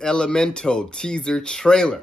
Elemental teaser trailer.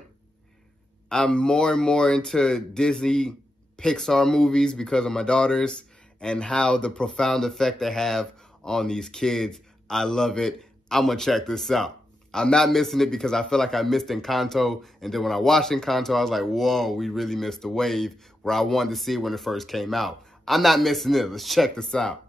I'm more and more into Disney Pixar movies because of my daughters and how the profound effect they have on these kids. I love it. I'm going to check this out. I'm not missing it because I feel like I missed Encanto. And then when I watched Encanto, I was like, whoa, we really missed the wave where I wanted to see when it first came out. I'm not missing it. Let's check this out.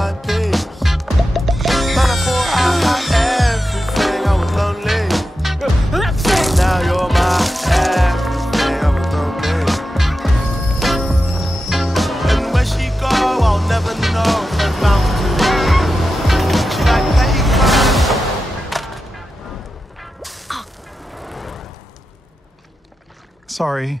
Sorry.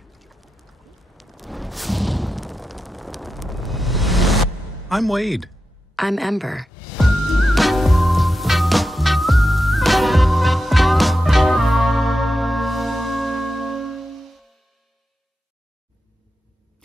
I'm Wade. I'm Ember.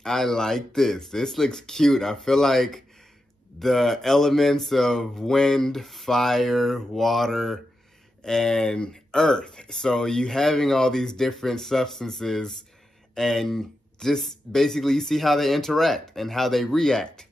I like this. This looks cute. I feel like the elements of wind, fire, water, and earth. So you having all these different substances and just basically you see how they interact and how they react.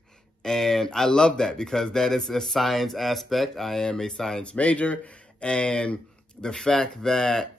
And I love that because that is a science aspect. I am a science major and the fact that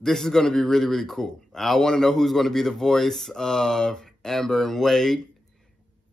this is going to be really, really cool. I want to know who's going to be the voice of Amber and Wade,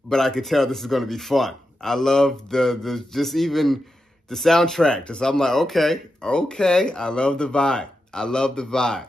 but I could tell this is going to be fun. I love the, the just even the soundtrack. Just I'm like, okay, okay. I love the vibe. I love the vibe.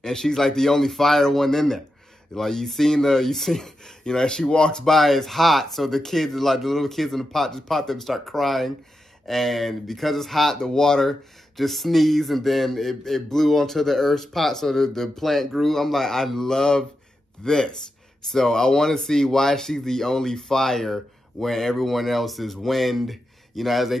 And she's like the only fire one in there. Like you seen the you see you know as she walks by it's hot so the kids like the little kids in the pot just pop them start crying and because it's hot the water just sneezed and then it, it blew onto the earth's pot so the, the plant grew i'm like i love this so i want to see why she's the only fire when everyone else is wind you know, as they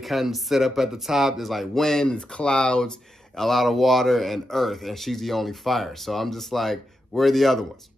kind of sit up at the top, there's like wind, there's clouds, a lot of water, and earth, and she's the only fire. So I'm just like, where are the other ones?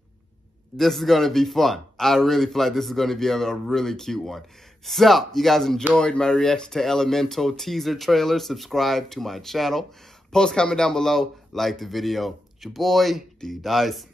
This is going to be fun. I really feel like this is going to be a, a really cute one. So, you guys enjoyed my reaction to Elemental teaser trailer. Subscribe to my channel. Post comment down below. Like the video. It's your boy, D Dice.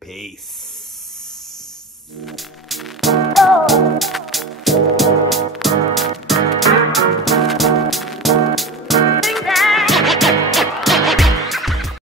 Peace. Oh.